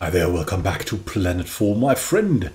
Hi there, welcome back to Planetfall, my friend.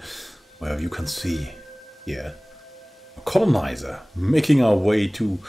Where you can see here, a colonizer making our way to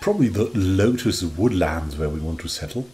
probably the Lotus Woodlands where we want to settle.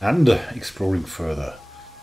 And exploring further,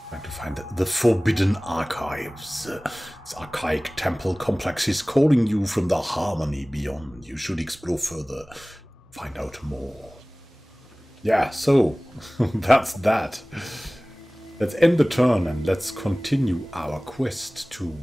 trying to find the Forbidden Archives. This archaic temple complex is calling you from the harmony beyond. You should explore further, find out more. Yeah, so that's that. Let's end the turn and let's continue our quest to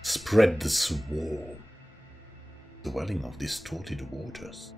spread the swarm, dwelling of distorted waters.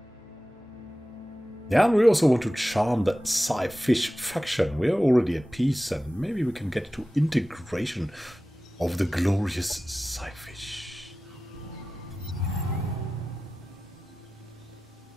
Yeah, and we also want to charm that Psi-Fish faction. We're already at peace and maybe we can get to integration of the glorious Psi-Fish.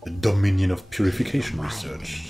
The Dominion of Purification Research.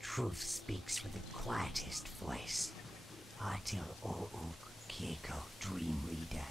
Truth speaks with the quietest voice. Kirko Dream Reader.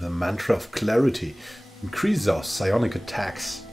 The Mantra of Clarity increases our psionic attacks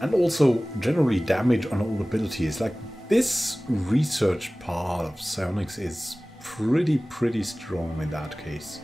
and also generally damage on all abilities. Like this research part of psionics is pretty, pretty strong in that case.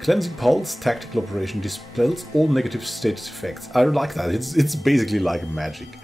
Cleansing Pulse, Tactical Operation, dispels all negative status effects. I like that. It's, it's basically like magic.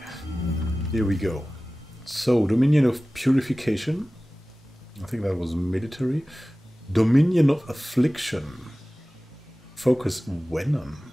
Here we go. So, Dominion of Purification. I think that was military. Dominion of Affliction. Focus Venom.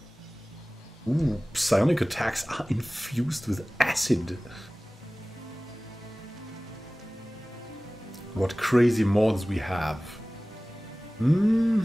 Ooh, psionic attacks are infused with acid. What crazy mods we have. Hmm,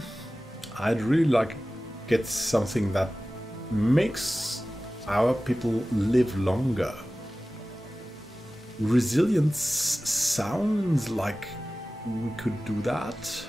I'd really like get something that makes our people live longer. Resilience sounds like we could do that.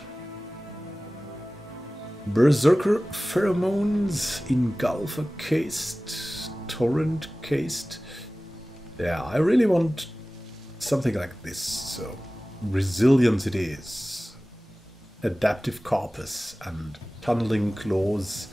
Berserker pheromones, engulfer cased, torrent cased. Yeah, I really want something like this. So, resilience it is. Adaptive corpus and tunneling claws.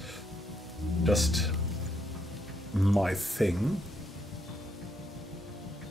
Just my thing.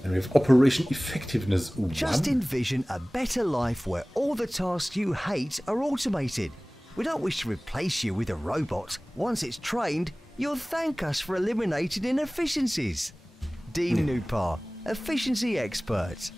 And we have Operation Effectiveness 1. Just envision a better life where all the tasks you hate are automated. We don't wish to replace you with a robot. Once it's trained, you'll thank us for eliminating inefficiencies. Dean hmm. Nupar, efficiency expert.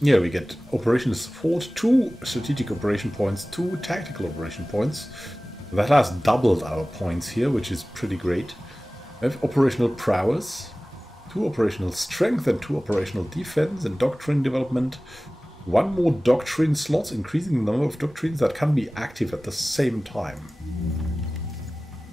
Yeah, we get operational support, two strategic operation points, two tactical operation points. That has doubled our points here, which is pretty great. We have operational prowess, two operational strength and two operational defense and doctrine development. One more doctrine slots, increasing the number of doctrines that can be active at the same time.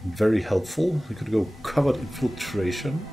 Very helpful. We could go covered infiltration.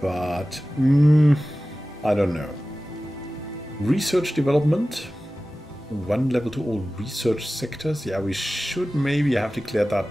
But, mm, I don't know. Research development. One level to all research sectors. Yeah, we should maybe have declared that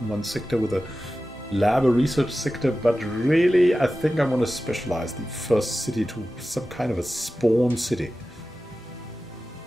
one sector with a lab, a research sector, but really I think I want to specialize the first city to some kind of a spawn city.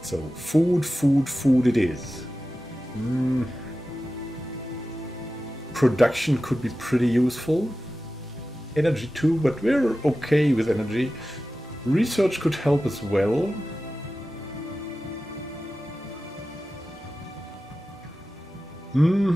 So food, food, food it is. Mm. Production could be pretty useful. Energy too, but we're okay with energy. Research could help as well. Hmm.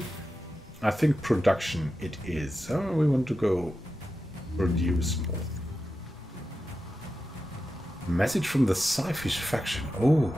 I think production it is. Oh, we want to go produce more. Message from the Psi-Fish faction. Oh.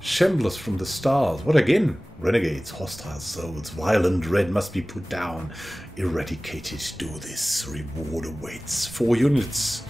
Shamblers from the stars. What again? Renegades, hostile souls, violent red must be put down. Eradicated. Do this. Reward awaits. Four units.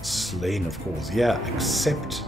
Slain, of course. Yeah, except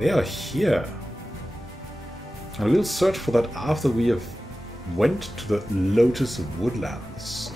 they are here. And we'll search for that after we have went to the Lotus Woodlands.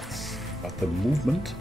But the movement.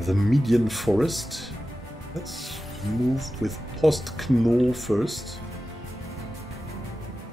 The median forest. Let's move with Post Knorr first.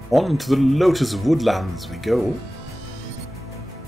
On to the Lotus Woodlands we go.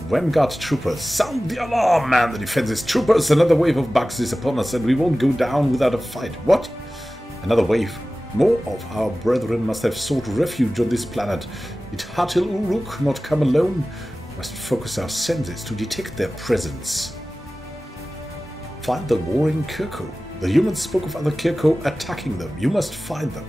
Vanguard troopers, sound the alarm, man! The defenses troopers, another wave of bugs is upon us, and we won't go down without a fight. What? Another wave? More of our brethren must have sought refuge on this planet. Did Hatil Uruk not come alone? Must focus our senses to detect their presence. Find the warring Kirko. The humans spoke of other Kirko attacking them. You must find them.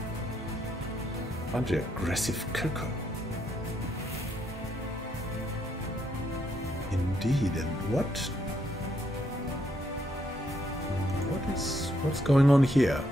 Bunch the aggressive Kirko. Indeed, and what? What is what's going on here?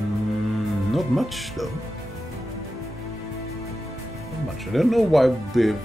Mm, not much though. Much. I don't know why we've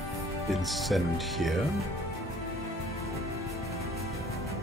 been sent here.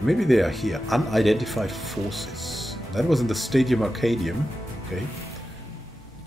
Maybe they are here. Unidentified forces. That was in the Stadium Arcadium. Okay.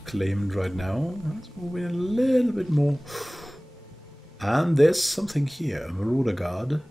Claimed right now. Let's move in a little bit more. And there's something here. Marauder Guard.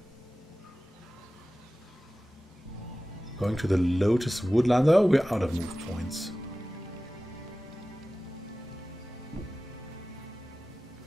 Going to the Lotus Woodland. Oh, we're out of move points.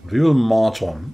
We will march on.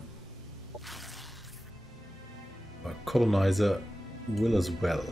Our colonizer will as well.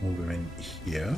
Move him in here.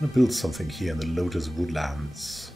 I'm gonna build something here in the Lotus Woodlands.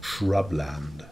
Shrubland.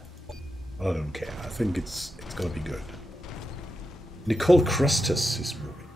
I don't care. I think it's it's gonna be good. Nicole Crustus is moving.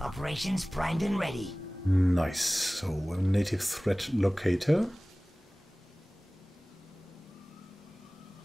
Operations primed and ready. Nice. So a native threat locator.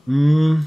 Hmm.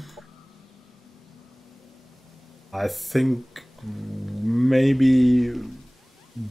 I think maybe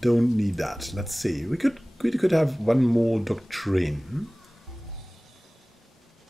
don't need that. Let's see. We could we could have one more doctrine.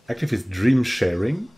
Active is dream sharing.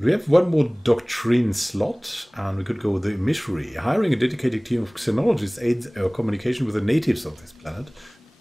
We have one more doctrine slot, and we could go with the emissary. Hiring a dedicated team of xenologists aids our communication with the natives of this planet.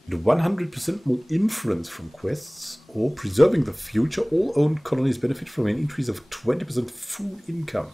And 100% more influence from quests, or preserving the future. All owned colonies benefit from an increase of 20% food income.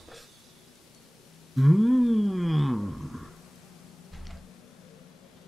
Hmm.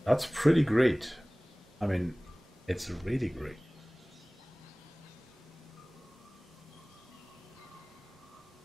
That's pretty great. I mean, it's really great.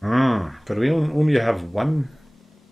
Hmm. But we only have one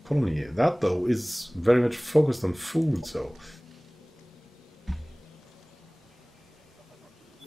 colony. That, though, is very much focused on food, so...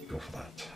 Go for that.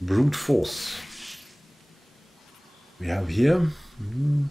Brute force. We have here... hmm,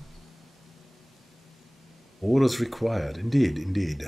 Orders required. Indeed, indeed.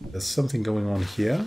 There's something going on here.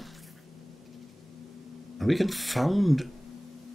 And we can found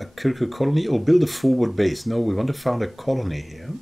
a Kirko colony or build a forward base. No, we want to found a colony here.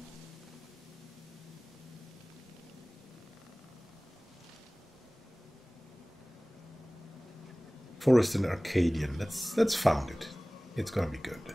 Forest and Arcadian. Let's let's found it. It's gonna be good.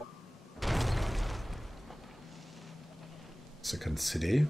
Second city.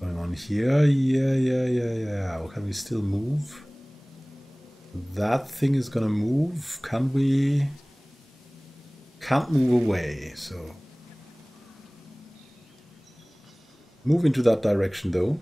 Going on here. Yeah, yeah, yeah, yeah. How can we still move? That thing is gonna move. Can we? Can't move away, so. Move into that direction though.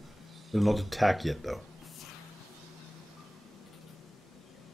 Will not attack yet though.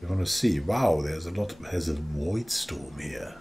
We want to see. Wow, there's a lot. There's a void storm here.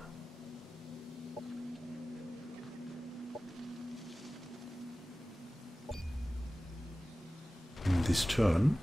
In this turn,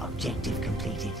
Objective completed.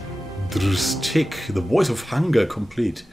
Drustik, the voice of hunger, complete.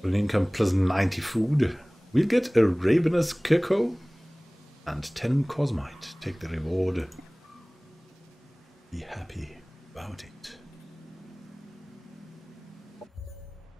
Will income plus 90 food. We'll get a Ravenous Kirko and 10 Cosmite. Take the reward. Be happy about it.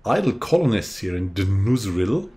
Idle colonists here in Denuzril.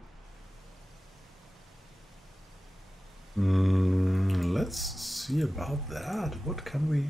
Mm, let's see about that. What can we...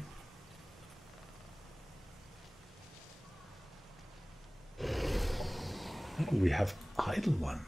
Oh, we have idle one.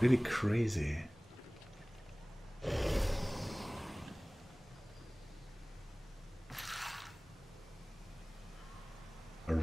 Really crazy.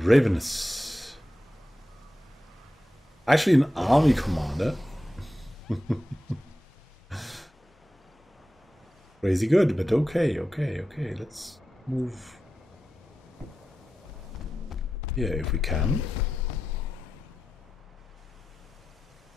Ravenous. Actually an army commander. Crazy good, but okay, okay, okay. Let's move here if we can.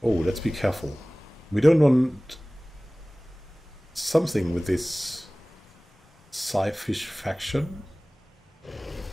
Oh, let's be careful. We don't want something with this Psi-Fish faction.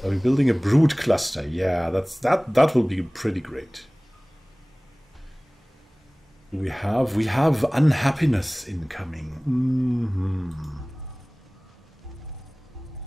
Are we building a brood cluster? Yeah, that's that that will be pretty great. We have we have unhappiness incoming. Mm -hmm.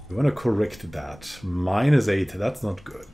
We want to correct that. Minus 8, that's not good.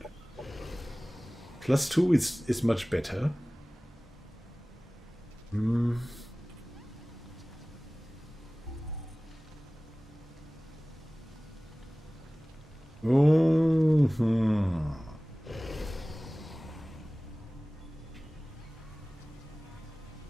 Plus 2 is, is much better. Mm -hmm.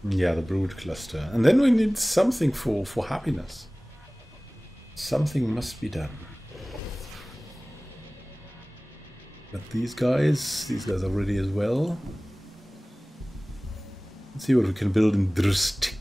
Yeah, the brood cluster. And then we need something for, for happiness. Something must be done. But these guys, these guys are ready as well. Let's see what we can build in Drustik.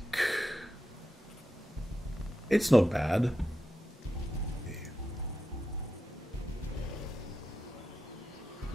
It's not bad.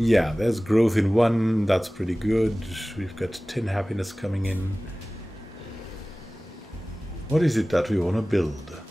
Yeah, there's growth in one, that's pretty good. We've got 10 happiness coming in. What is it that we want to build?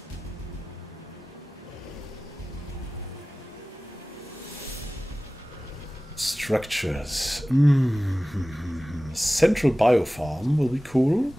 Structures. Mm -hmm. Central biofarm will be cool.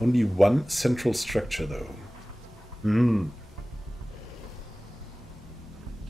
Only one central structure though. Hmm.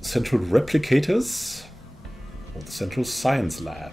Central replicators or the central science lab.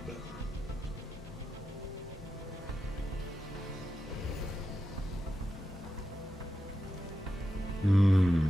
Hmm.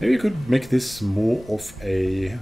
Maybe you could make this more of a...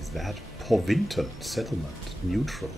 Is that Porvinton settlement? Neutral.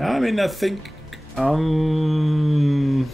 I mean, I think... Um...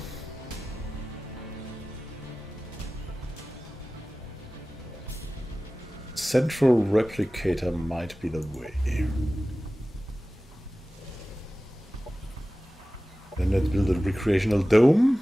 Central replicator might be the way. Then let's build a recreational dome.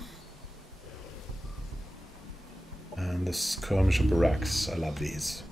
And the skirmisher barracks. I love these.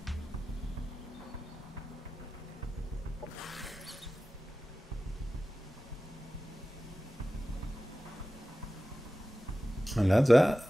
And that's that.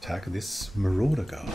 Attack this Marauder Guard.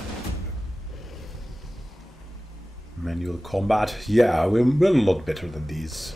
Manual combat. Yeah, we're, a lot better than these.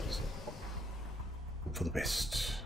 Hope for the best.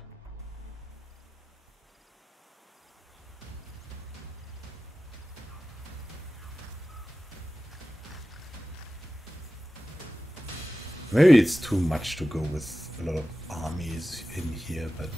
Maybe it's too much to go with a lot of armies in here, but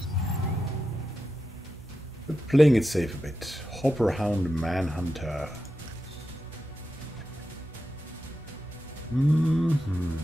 we're playing it safe a bit. Hopper Hound Manhunter. Mm hmm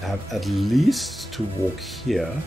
have at least to walk here.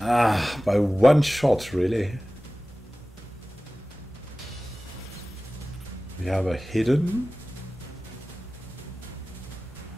Ah, by one shot, really. Have a hidden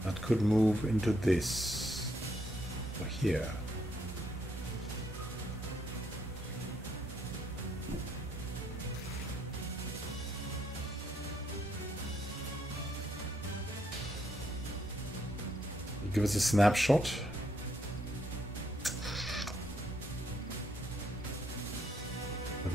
that could move into this or here. Give us a snapshot.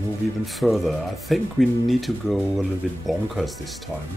Move even further. I think we need to go a little bit bonkers this time.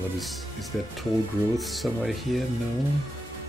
What is is there tall growth somewhere here? No.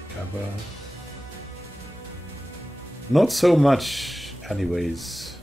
Cover. Not so much anyways.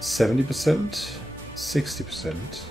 70%? 60%?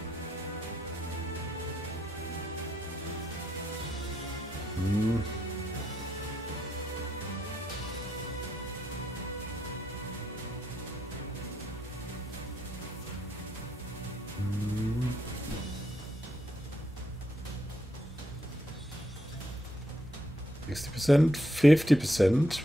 60%, 50%.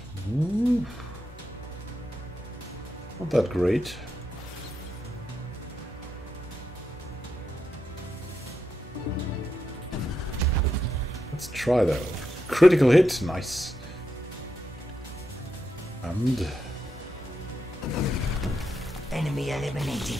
Not that great. Let's try though. Critical hit, nice. And Enemy eliminated.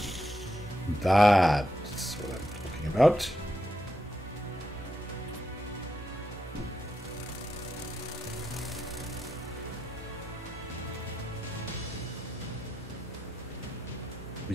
that's what I'm talking about.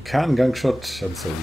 Can gang shot and so.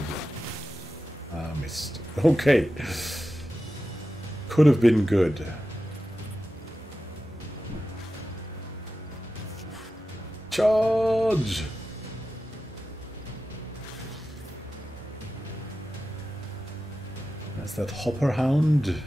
Ah, missed. Okay. Could have been good. Charge! That's that hopper hound.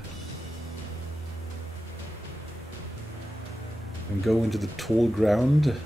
And go into the tall ground.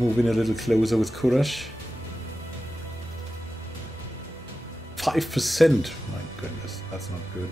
Move in a little closer with Kurash. 5%! My goodness, that's not good.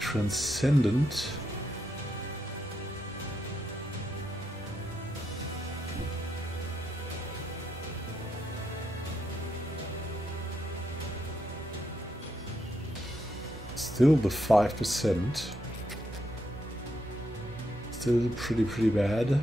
Transcendent. Still the 5%. Still pretty, pretty bad.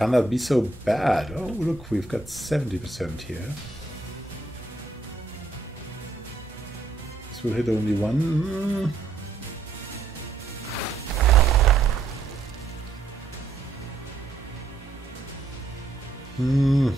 Can that be so bad? Oh, look, we've got 70% here. This will hit only one. Hmm. Hmm.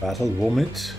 Battle vomit.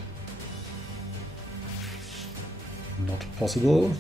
Not possible.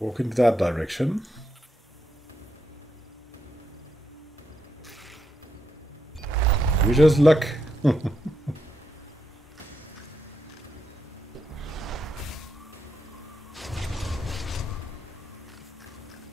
Walk into that direction. We just luck.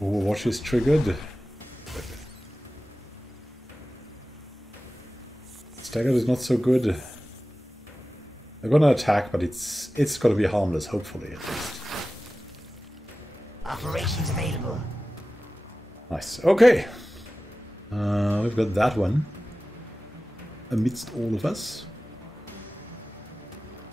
Overwatch oh, is triggered. Stagger is not so good. They're gonna attack, but it's it's gonna be harmless, hopefully at least. Operations available. Nice. Okay. Uh, we've got that one. Amidst all of us.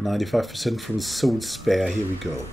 95% from Soul Spare. Here we go.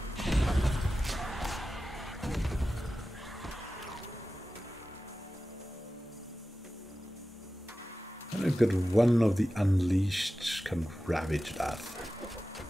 And we've got one of the Unleashed can ravage that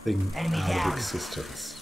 thing Enemy out down. of existence.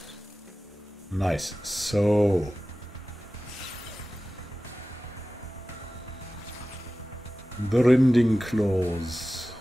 Nice. So the rending claws.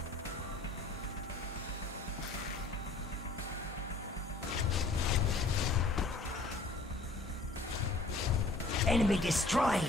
Enemy destroyed.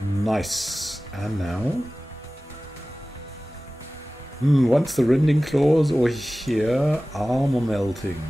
Nice. And now? Hmm, once the rending claws or here, armor melting.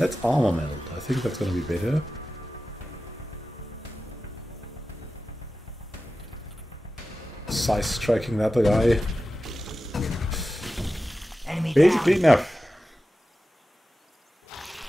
Let's armor melt. I think that's gonna be better. Size striking that guy. Enemy Basically down. enough.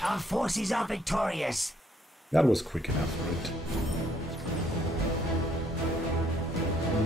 Our forces are victorious. That was quick enough for it.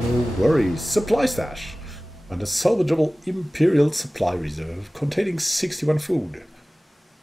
No worries. Supply stash. And a salvageable Imperial supply reserve containing 61 food.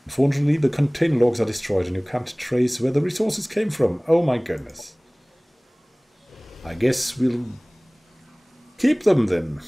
Unfortunately, the container logs are destroyed and you can't trace where the resources came from. Oh my goodness. I guess we'll keep them then.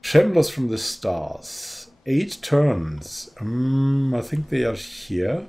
Tremblers from the Stars. Eight turns. Um, I think they are here.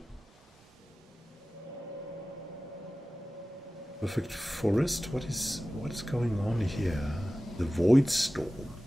Perfect forest? What is what is going on here? The void storm.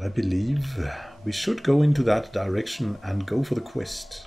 I believe we should go into that direction and go for the quest.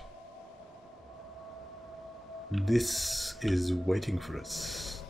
This is waiting for us.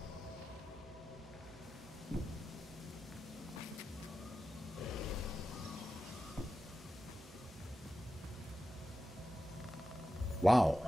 Wow,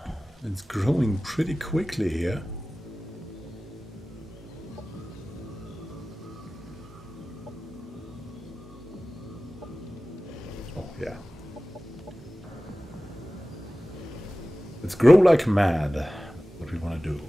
it's growing pretty quickly here. Yeah. Let's grow like mad. What we want to do.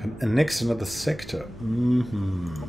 Can annex another sector. Mm hmm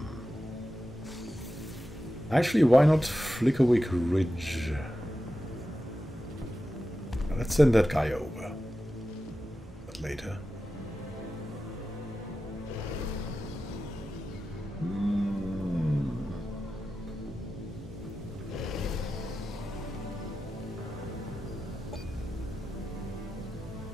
Actually, why not Flickerwick Ridge? Let's send that guy over. But later.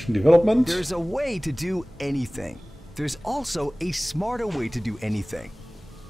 Action development. There's a way to do anything. There's also a smarter way to do anything.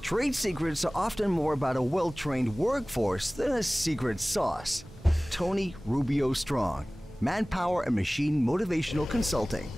Trade secrets are often more about a well trained workforce than a secret sauce. Tony Rubio Strong, Manpower and Machine Motivational Consulting.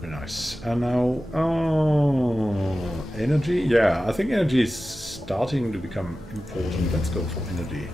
Very nice. And now, oh, energy? Yeah, I think energy is starting to become important. Let's go for energy.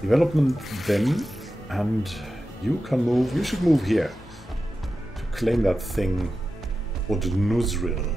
Development then, and you can move, you should move here to claim that thing for the Nuzril.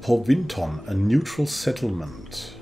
Porvinton, a neutral settlement.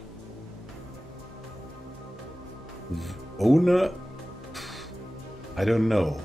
V- Owner? I don't know.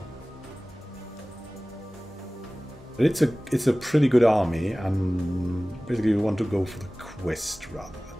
But it's a it's a pretty good army, and basically we want to go for the quest rather than.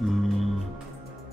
Mm,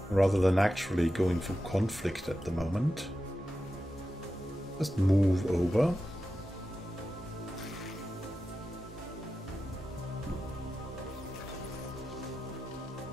rather than actually going for conflict at the moment. Just move over.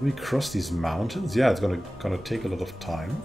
We cross these mountains? Yeah, it's gonna gonna take a lot of time.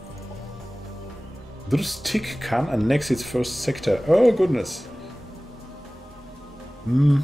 Drustik can annex its first sector. Oh goodness. Hmm.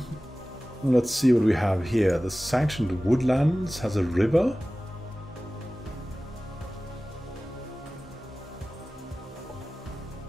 Let's see what we have here. The sanctioned woodlands has a river.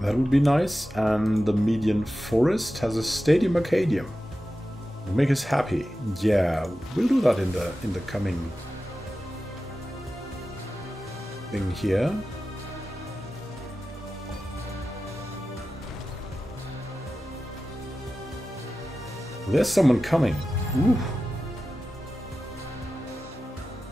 That would be nice. And the median forest has a stadium arcadium. Will make us happy. Yeah, we'll do that in the in the coming here. There's someone coming. Ooh.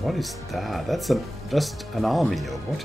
What is that? That's a just an army or what?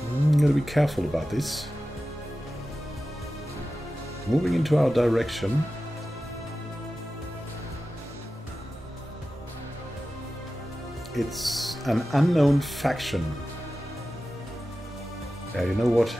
Hmm, I'm gonna be careful about this. Moving into our direction. It's an unknown faction. Yeah, you know what?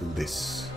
This.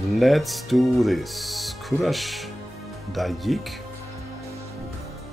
Let's do this. Kurash Dayik.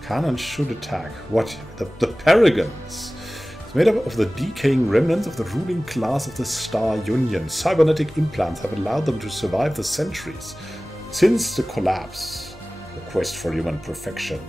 Cannon should attack. What? The, the Paragons. It's made up of the decaying remnants of the ruling class of the Star Union. Cybernetic implants have allowed them to survive the centuries. Since the collapse, the quest for human perfection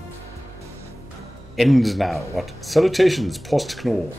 End now. What? Salutations, Post Knorr.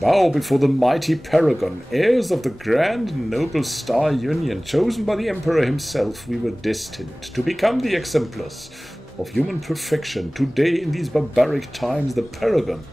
Bow before the mighty Paragon, heirs of the grand and noble Star Union, chosen by the Emperor himself, we were destined to become the exemplars of human perfection. Today, in these barbaric times, the Paragon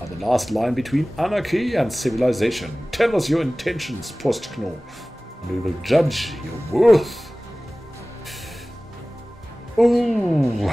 are the last line between anarchy and civilization. Tell us your intentions, Post Knorr, and we will judge your worth. Oh,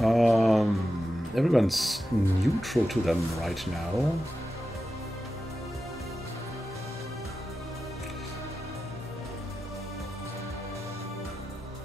um everyone's neutral to them right now.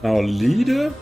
Our leader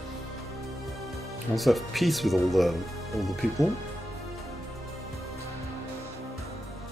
also have peace with all the all the people.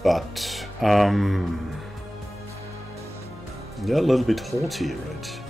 But, um... They're a little bit haughty, right?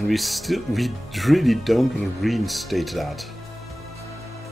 And we still, we really don't want to reinstate that.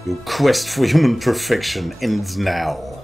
Your quest for human perfection ends now.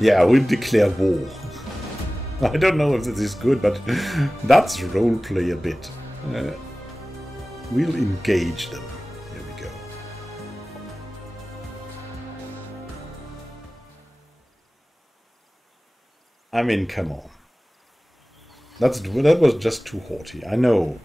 Yeah, we'll declare war. I don't know if this is good, but that's roleplay a bit. Uh, we'll engage them. Here we go. I mean, come on. That's that was just too haughty. I know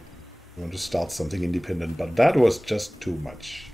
you want to start something independent, but that was just too much.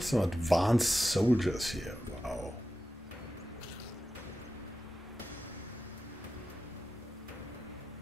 some advanced soldiers here. Wow.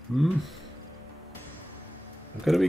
Hmm.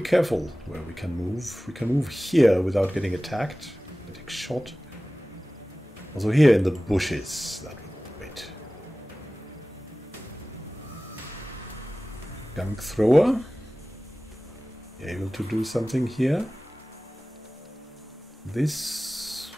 Careful where we can move. We can move here without getting attacked, getting shot. Also here in the bushes. That would wait. Gunk thrower. Able to do something here. This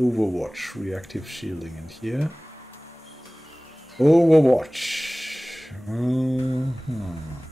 Overwatch, reactive shielding in here. Overwatch. Mm -hmm.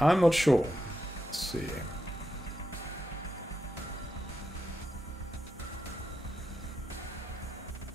I'm not sure. Let's see.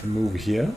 Move here.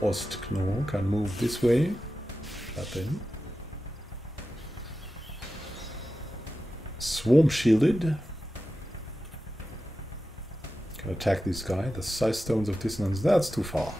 Ostknoll can move this way. In. Swarm shielded. Can attack this guy. The size stones of dissonance. That's too far.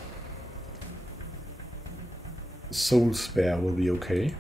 Soul spare will be okay.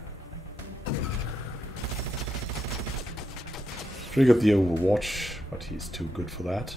Triggered the Overwatch, but he's too good for that.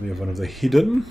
We have one of the hidden.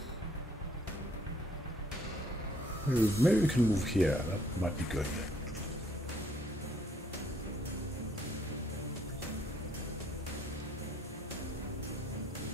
Hmm, maybe we can move here. That might be good.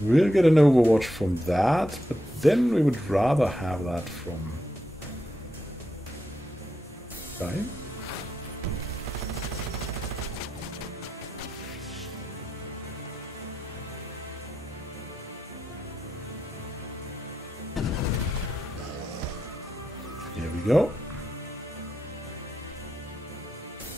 We'll get an overwatch from that, but then we would rather have that from... Guy?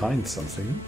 Behind something.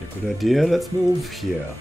A good idea. Let's move here.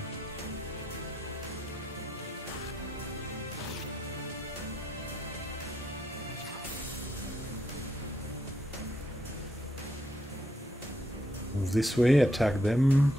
Move this way, attack them.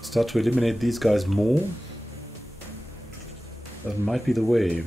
Start to eliminate these guys more. That might be the way.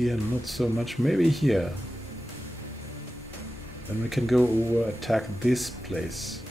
Here, not so much. Maybe here. Then we can go over, attack this place.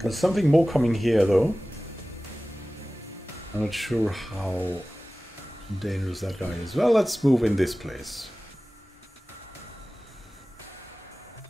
There's something more coming here, though. I'm not sure how dangerous that guy is. Well, let's move in this place.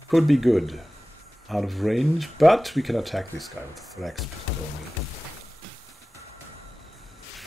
Could be good. Out of range, but we can attack this guy with the Thrax pistol.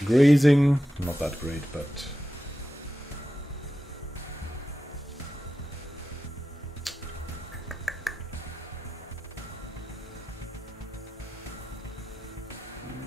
Grazing, not that great, but...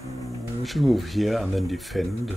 Mm, we should move here and then defend.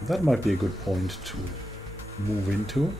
That might be a good point to move into.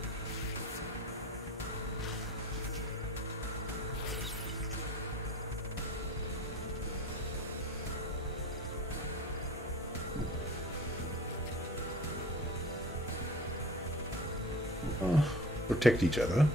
Protect each other.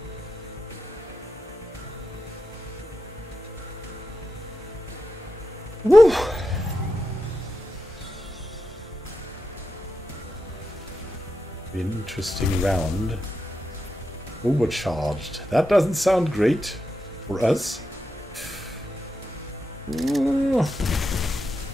Woo! Interesting round. Overcharged. That doesn't sound great for us.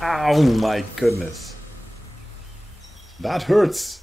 Oh my goodness. That hurts.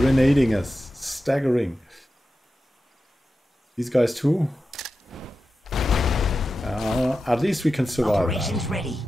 Grenading us. Staggering. These guys too? Uh, at least we can survive. Operations ready.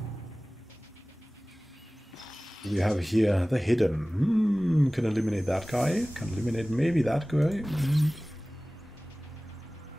We have here the hidden. Hmm, can eliminate that guy. Can eliminate maybe that guy. Hmm.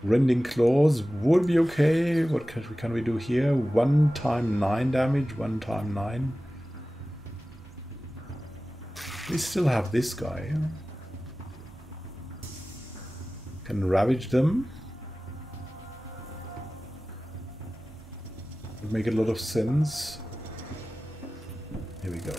Rending claws would be okay. What can, can we do here? One time nine damage, one time nine. We still have this guy. Can ravage them. Would make a lot of sense. Here we go.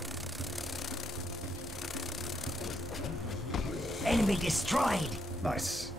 Enemy destroyed. Nice.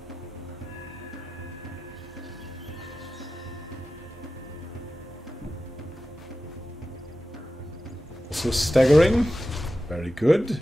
Also staggering. Very good.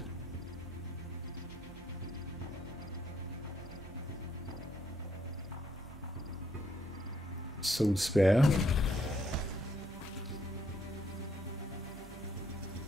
Soul spare.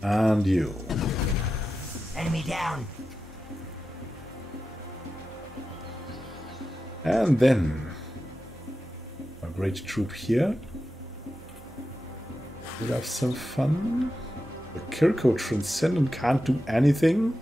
And you. Enemy down. And then a great troop here. We'll have some fun. The Kirko Transcendent can't do anything.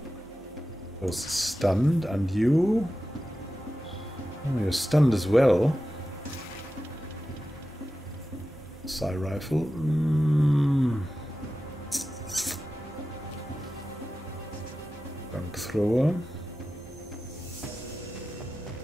Was stunned, and you? Oh, you're stunned as well. Psi rifle. Mm. Gun thrower.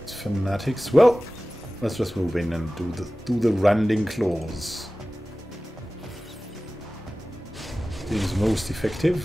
Fanatics. Well, let's just move in and do the do the rending claws. Seems most effective.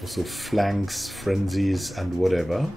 Also flanks, frenzies, and whatever.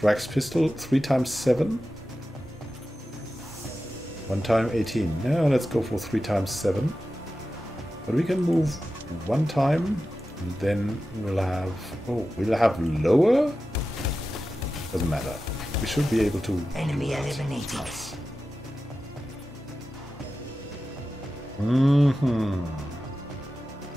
Thrax pistol? 3 times 7? 1 time 18. Now let's go for 3 times 7. But we can move one time, and then we'll have... Oh, we'll have lower? Doesn't matter. We should be able to... Enemy eliminated. Mm-hmm.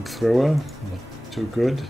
Thrower, not too good,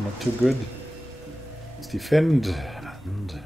not too good. Let's defend and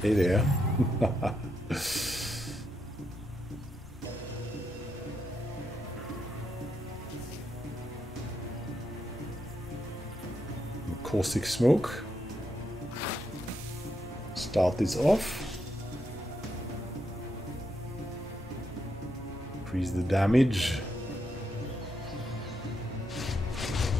Hey there. Caustic smoke. Start this off. Increase the damage.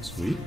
Sweet.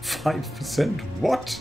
5%? What?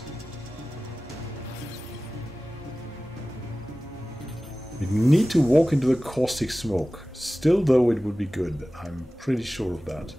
We need to walk into the caustic smoke. Still though it would be good. I'm pretty sure of that.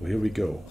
Well, here we go.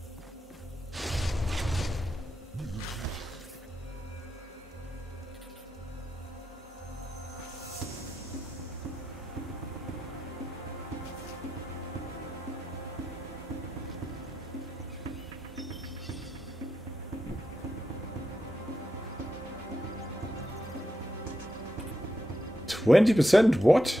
20%? What?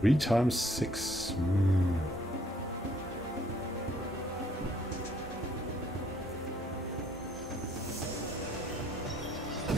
Three times six. Mm.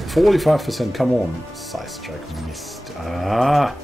Forty-five percent. Come on, size strike missed. Ah.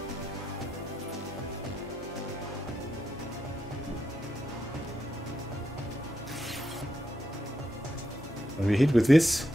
When we hit with this.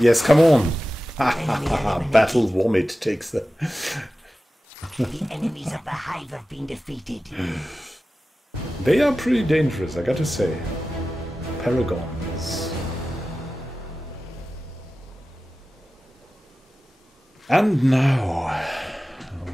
Yes, come on. Battle Vomit takes the... the enemies of the hive have been defeated. They are pretty dangerous, I gotta say. Paragons. And now,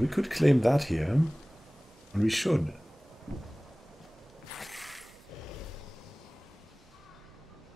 we could claim that here, and we should.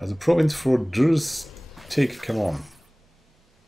As a province for Durs take, come on.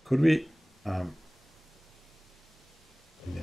Could we? Um, yeah.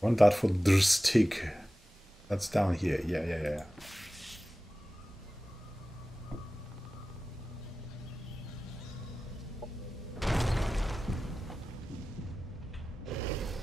Want that for Drustik. That's down here. Yeah, yeah, yeah.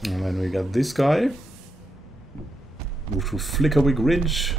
And then we got this guy. Move to Flickerwick Ridge.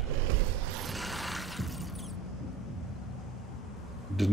The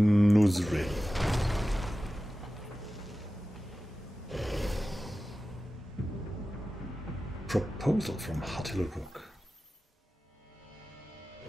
Nuzri. Proposal from Hatil Uruk.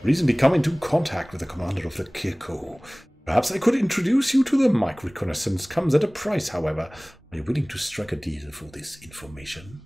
Recently come into contact with the commander of the Kirko. Perhaps I could introduce you to the Mike reconnaissance. Comes at a price, however. Are you willing to strike a deal for this information?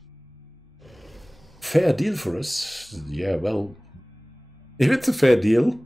Fair deal for us? Yeah, well, if it's a fair deal,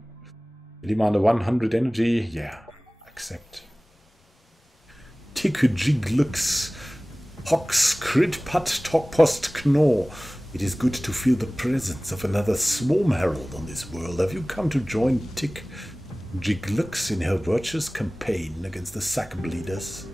demand a 100 energy, yeah, accept. Tikjiglux, Hox Crit Pat Tok Post Knorr. It is good to feel the presence of another Swarm Herald on this world. Have you come to join Tick Jiglux in her virtuous campaign against the Sack Bleeders?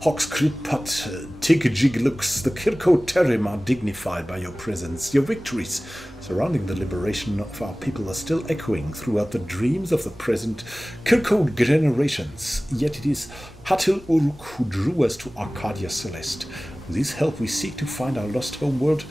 Hoxkripat, Tikijiglux, the Kirko Terim are dignified by your presence. Your victories surrounding the liberation of our people are still echoing throughout the dreams of the present Kirko generations. Yet it is Hatil Uruk who drew us to Arcadia Caeleste. With his help we seek to find our lost homeworld,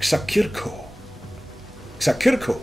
Xakirko. Xakirko!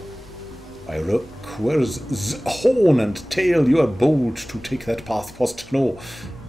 By Roquer's horn and tail you are bold to take that path post no.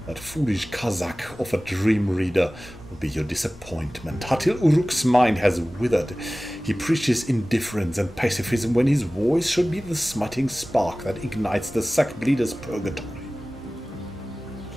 That foolish Kazakh of a dream reader will be your disappointment. Hatil Uruk's mind has withered. He preaches indifference and pacifism when his voice should be the smiting spark that ignites the sack bleeder's purgatory.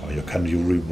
How can you,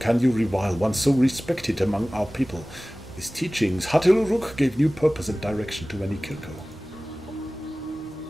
can you revile one so respected among our people? His teachings, Hatil Uruk gave new purpose and direction to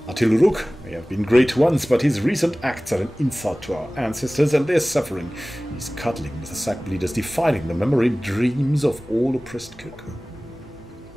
Kirko. Atiluruk may have been great once, but his recent acts are an insult to our ancestors and their suffering. He's cuddling with the sack bleeders, defiling the memory and dreams of all oppressed Kirko.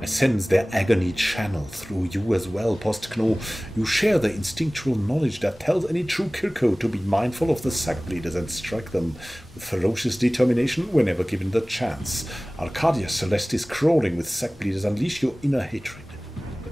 I sense their agony channel through you as well, Postkno. You share the instinctual knowledge that tells any true Kirko to be mindful of the sack bleeders and strike them with ferocious determination whenever given the chance. Arcadia Caeleste is crawling with sack bleeders. Unleash your inner hatred.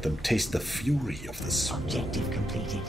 Let them taste the fury of the sword. Objective completed.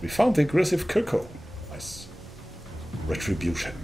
We found the aggressive Kirko. Nice. Retribution.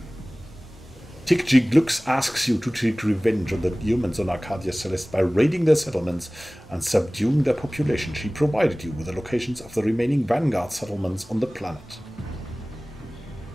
Tikjiglux asks you to take revenge on the humans on Arcadia Caeleste by raiding their settlements and subduing their population. She provided you with the locations of the remaining vanguard settlements on the planet.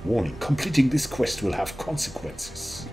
Warning, completing this quest will have consequences.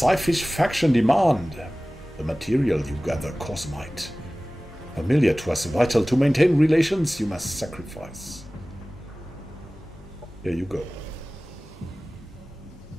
Psi-Fish faction demand. The material you gather cosmite. Familiar to us, vital to maintain relations, you must sacrifice. Here you go.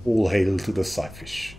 All hail to the Psi-Fish.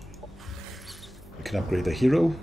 We can upgrade the hero.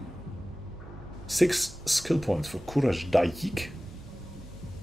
Six skill points for Courage Daik.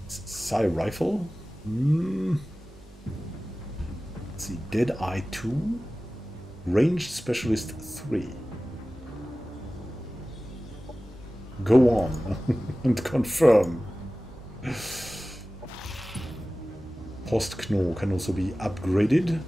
Psi Rifle. Mm. Let's see, Dead Eye 2. Ranged Specialist 3. Go on and confirm. Postknor can also be upgraded.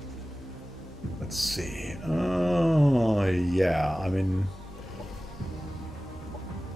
Let's see. Oh, yeah, I mean...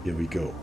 Here we go.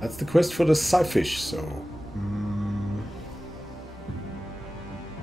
That's the quest for the Psi-Fish, so...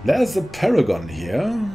There's a Paragon here.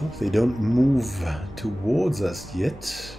Hope they don't move towards us yet.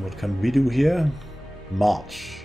What can we do here? March.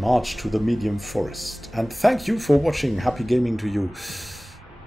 March to the medium forest. And thank you for watching. Happy gaming to you.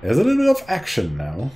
There's a little bit of action now.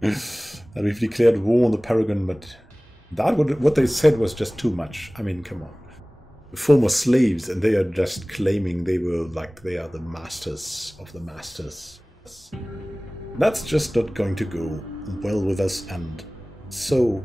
that we've declared war on the Paragon, but that would, what they said was just too much. I mean, come on. Former slaves, and they are just claiming they were like they are the masters of the masters. That's just not going to go well with us, and so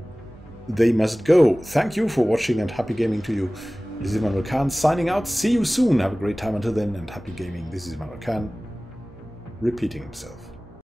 they must go. Thank you for watching and happy gaming to you. This is Immanuel Can signing out. See you soon. Have a great time until then and happy gaming. This is Immanuel Can repeating himself.